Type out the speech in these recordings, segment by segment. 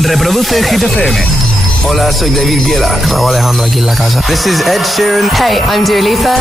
Reproduce Hit FM. Hola, soy David Guetta. Raúl Alejandro aquí en la casa. This is Ed Sheeran. Hey, I'm Dua Lipa.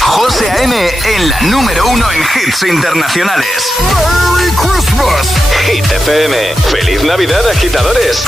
José A.M. en la número uno en hits internacionales. ¡Merry Christmas! Hit FM. ¡Feliz Navidad, agitadores!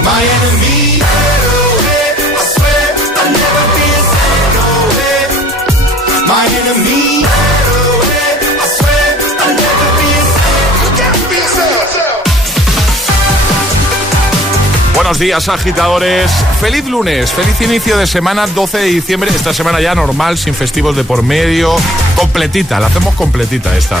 Buenos días, agitadores. Feliz lunes, feliz inicio de semana, 12 de diciembre. Esta semana ya normal, sin festivos de por medio. Completita, la hacemos completita esta.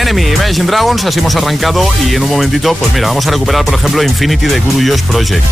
Enemy, Imagine Dragons, así hemos arrancado. Y en un momentito, pues mira, vamos a recuperar, por ejemplo, Infinity de Guru Josh Project.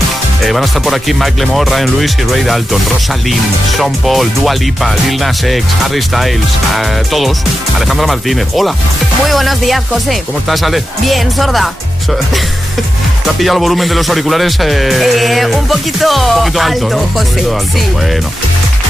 Eh, van a estar por aquí Mike Lemore, Ryan Lewis y Ray Dalton, Rosalind, Sean Paul, Dua Lipa, Lil Nas X, Harry Styles, eh, todos. Alejandra Martínez. Hola, Muy buenos días, José. ¿cómo estás, Ale? Bien, sorda. ¿Te ha pillado el volumen de los auriculares? eh, Eh, un poquito, un poquito alto, ¿no? Un José. poquito alto, Sí. Bueno.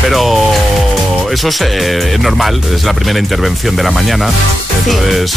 Pero eso es, eh, es normal, es la primera intervención de la mañana. Entonces,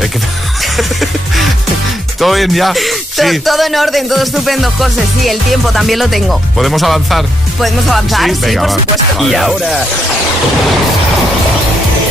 que- ¿Todo bien ya? Sí. Todo en orden, todo estupendo, José. Sí, el tiempo también lo tengo. ¿Podemos avanzar? ¿Podemos avanzar? Sí, Venga, por va. supuesto. Y ahora,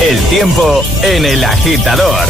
el tiempo en el agitador.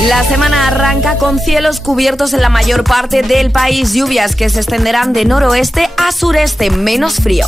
La semana arranca con cielos cubiertos en la mayor parte del país, lluvias que se extenderán de noroeste a sureste, menos frío.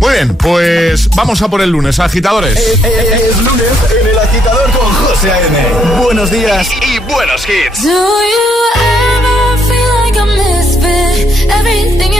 Muy bien, pues vamos a por el lunes, agitadores. Es lunes en el agitador con José A.M. Buenos días y buenos hits. Do you ever feel like a misfit? Everything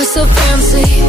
You're so fancy,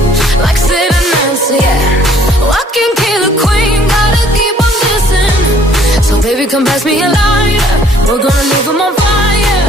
like Sid and Nancy, yeah. Oh, I can kill a queen, gotta keep on dancing. So baby, come pass me a lighter. We're gonna leave 'em on fire.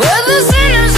We're the sinners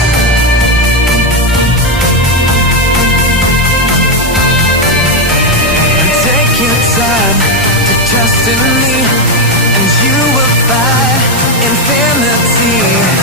destiny, and you will find infinity.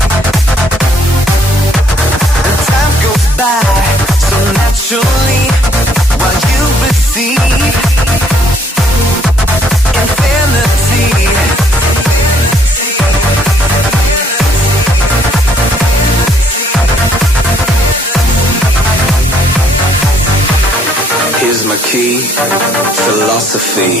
see.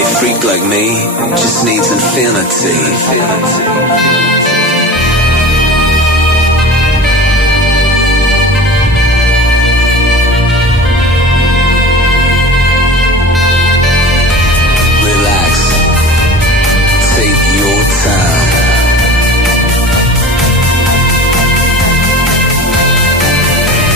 A freak like me just needs infinity. infinity.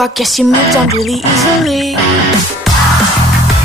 I guess you moved on really easily.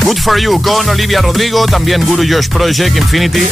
Good for You con Olivia Rodrigo, también Guru Josh Project, Infinity.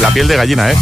La piel de gallina, ¿eh?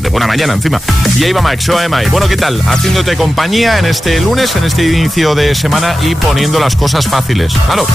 De, buena mañana encima. Y ahí va Mike, So I. Bueno, ¿qué tal? Haciéndote compañía en este lunes, en este inicio de semana y poniendo las cosas fáciles. Claro.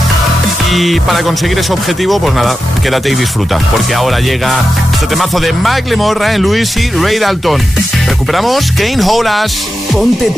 Y para conseguir ese objetivo, pues nada, quédate y disfruta. Porque ahora llega este temazo de Mike Lemore, Ryan Lewis y Ray Dalton. Recuperamos Kane Holas. Ponte en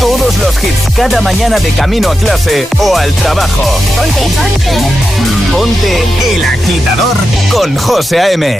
todos los hits cada mañana de camino a clase o al trabajo. Ponte, ponte. Ponte el agitador con José A.M.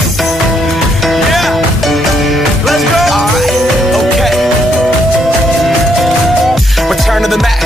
Return to the Mac.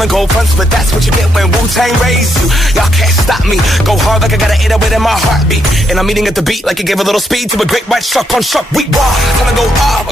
wanna go fronts, but that's what you get when Wu-Tang raised you. Y'all can't stop me. Go hard like I gotta hit it within my heartbeat. And I'm eating at the beat like it gave a little speed to a great white shark on shark. We raw. Time to go off.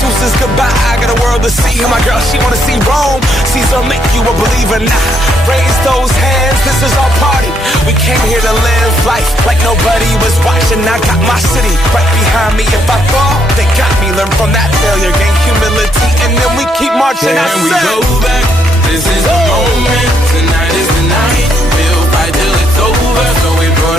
Deuces goodbye. I got a world to see. And my girl, she wanna see Rome. Caesar make you a believer. Nah. Raise those hands. This is our party. We came here to live life like nobody was watching. I got my city right behind me. If I fall, they got me. Learn from that failure. Gain humility. And then we keep marching. Can I we go back? This is the moment. Tonight is the night. We'll fight till it's over. So we put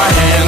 our hands.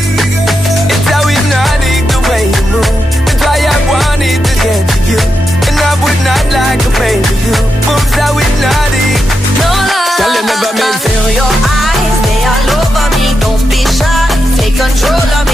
Not like to baby you. Moves how hypnotic. No lie. Tell you never meant to. Feel your eyes, they all over me. Don't be shy, take control of me.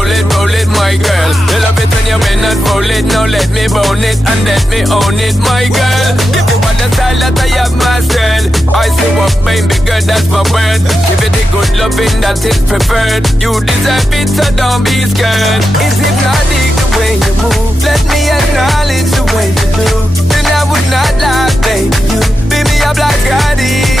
and let me own it, my girl. Give you all the style that I have myself. I see what made me girl, that's my word. Give you the good loving that is preferred. You deserve it, so don't be scared. Is it not the way you move? Let me acknowledge the way you do. Then I would not lie, baby. You be me a black I.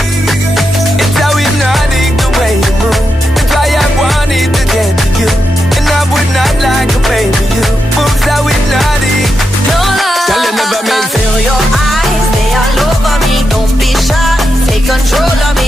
Control controller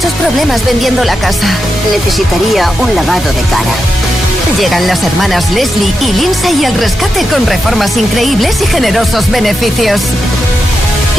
muchos problemas vendiendo la casa. Necesitaría un lavado de cara. Llegan las hermanas Leslie y Lindsay al rescate con reformas increíbles y generosos beneficios.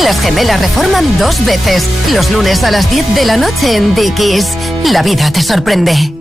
Las gemelas reforman dos veces, los lunes a las 10 de la noche en Dickies. La vida te sorprende.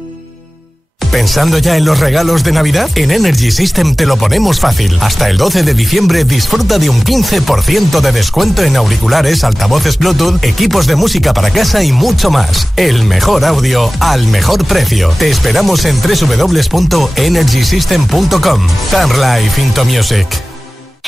¿Pensando ya en los regalos de Navidad? En Energy System te lo ponemos fácil. Hasta el 12 de diciembre disfruta de un 15% de descuento en auriculares, altavoces Bluetooth, equipos de música para casa y mucho más. El mejor audio al mejor precio. Te esperamos en www.energysystem.com. Turn life into music.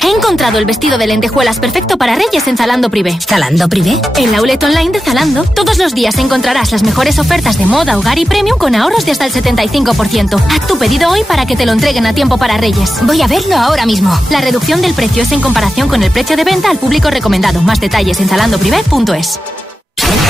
He encontrado el vestido de lentejuelas perfecto para Reyes en Zalando Privé. ¿Zalando Privé? En la outlet online de Zalando, todos los días encontrarás las mejores ofertas de moda, hogar y premium con ahorros de hasta el 75%. Haz tu pedido hoy para que te lo entreguen a tiempo para Reyes. Voy a verlo ahora mismo. La reducción del precio es en comparación con el precio de venta al público recomendado. Más detalles en zalandoprivé.es.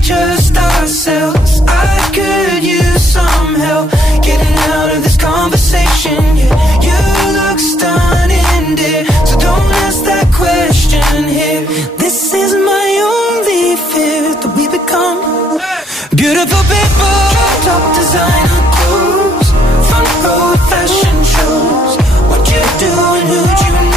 just ourselves. I could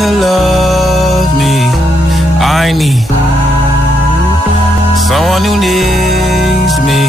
to love me. I need someone who needs me.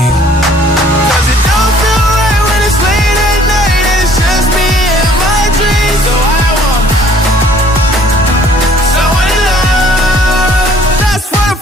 So I someone love. That's what.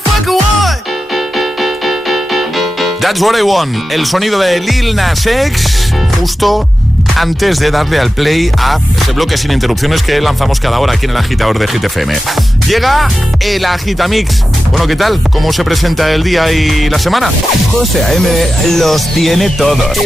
That's what I want. El sonido de Lil Nas X, justo antes de darle al play a ese bloque sin interrupciones que lanzamos cada hora aquí en el agitador de GTFM. Llega el Agitamix. Bueno, ¿qué tal? ¿Cómo se presenta el día y la semana? José A.M. los tiene todos.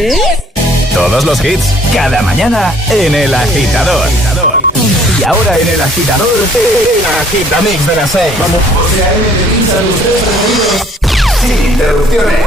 Todos los hits, cada mañana en El Agitador. Y ahora en El Agitador, el Agitamix de las 6. Vamos. José A.M. Sin interrupciones.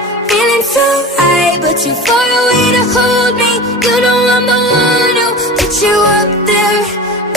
feeling so high, but too far away to hold me. You know I'm the one who put you up there,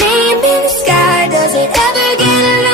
name in the sky. Does it ever get lonely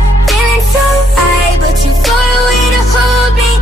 so high, but too far away to hold me.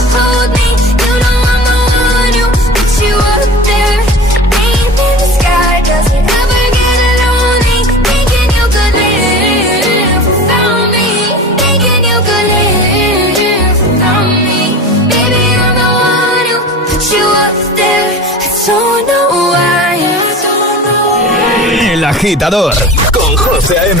agitador con José A.M.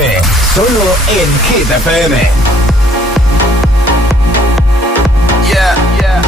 Solo en Hit FM. Yeah, yeah.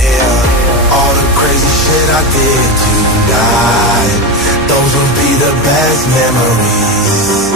Yeah, all the crazy shit I did tonight. Those will be the best memories.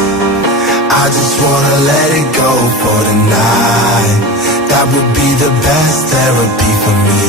I just wanna let it go for tonight. That would be the best therapy for me.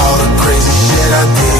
All the crazy shit I did.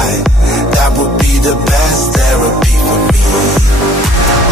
would be the best therapy for me.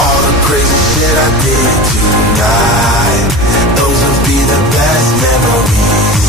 All the crazy shit I did tonight, those would be the best memories.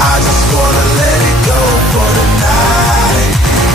I just wanna let it go for the night.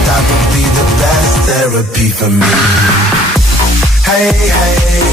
That would be the best therapy for me. Hey, hey.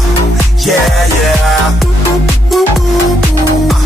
Uh, yeah, yeah. Uh,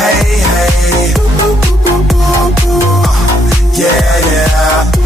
hey, hey yeah, yeah.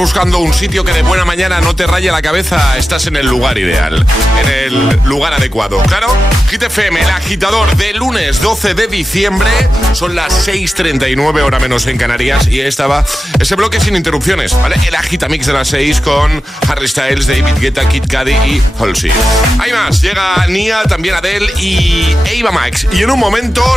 Buscando un sitio que de buena mañana no te raye la cabeza? Estás en el lugar ideal, en el lugar adecuado. Claro, Hit FM, el agitador de lunes 12 de diciembre, son las 6.39 hora menos en Canarias y estaba ese bloque sin interrupciones, ¿vale? El agitamix de las 6 con Harry Styles, David Guetta, Kid Cudi y Halsey. Hay más, llega Nia, también Adele y Eva Max. Y en un momento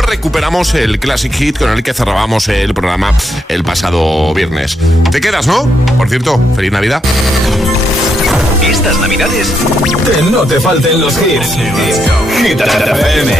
recuperamos el Classic Hit con el que cerrábamos el programa el pasado viernes. ¿Te quedas, no? Por cierto, feliz Navidad. Estas navidades que no te falten los hits. Hit FM,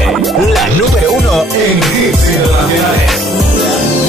la número uno en hits internacionales.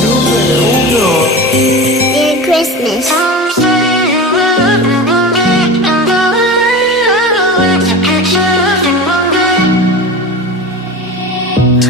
Número uno. Merry Christmas.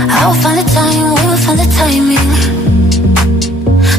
I will find the time, we will find the timing.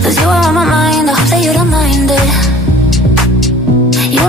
Cause you are on my mind,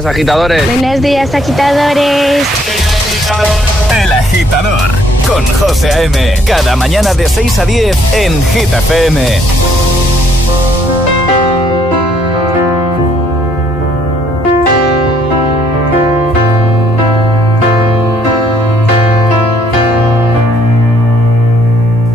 días, agitadores. Buenos días, agitadores. El agitador con José A.M. Cada mañana de 6 a 10 en Hit FM.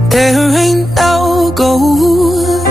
There ain't no gold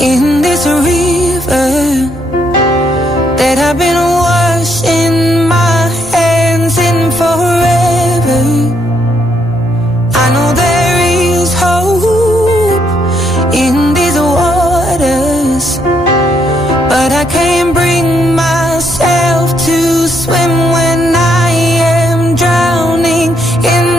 in this river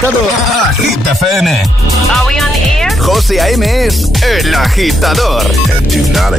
agitado? Agita FM. José A.M. es el agitador. Do not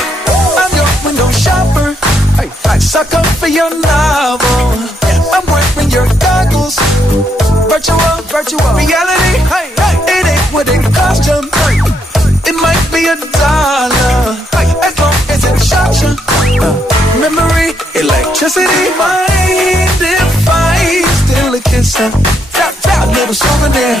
little souvenir.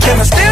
Can I still?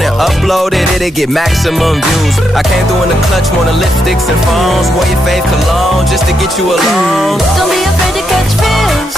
on and upload it, it'll get maximum views. I came through in the clutch, more than lipsticks and phones. Wore your fave cologne just to get you alone. Mm. Don't be afraid to catch fish.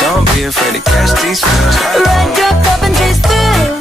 Don't be afraid to catch these fish. Ride your cup and chase through.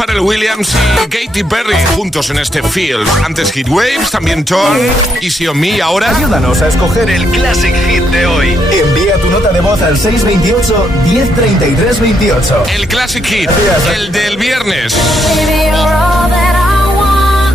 Pharrell Williams y Katy Perry juntos en este field. Antes Hit Waves, también Tom, Easy on Me. Ahora. Ayúdanos a escoger el Classic Hit de hoy. Envía tu nota de voz al 628-103328. El Classic Hit, el del viernes.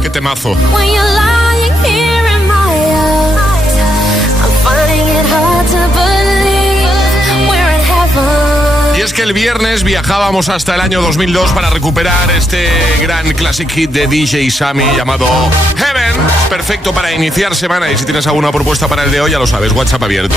Qué temazo. es que el viernes viajábamos hasta el año 2002 para recuperar este gran classic hit de DJ Sammy llamado Heaven. Perfecto para iniciar semana y si tienes alguna propuesta para el de hoy ya lo sabes, WhatsApp abierto.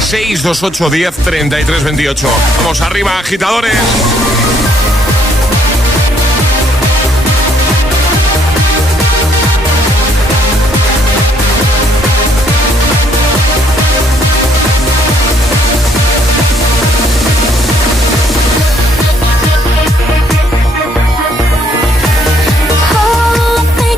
628 10 33 28. Vamos arriba, agitadores.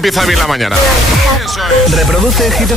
empieza bien la mañana. Reproduce Hit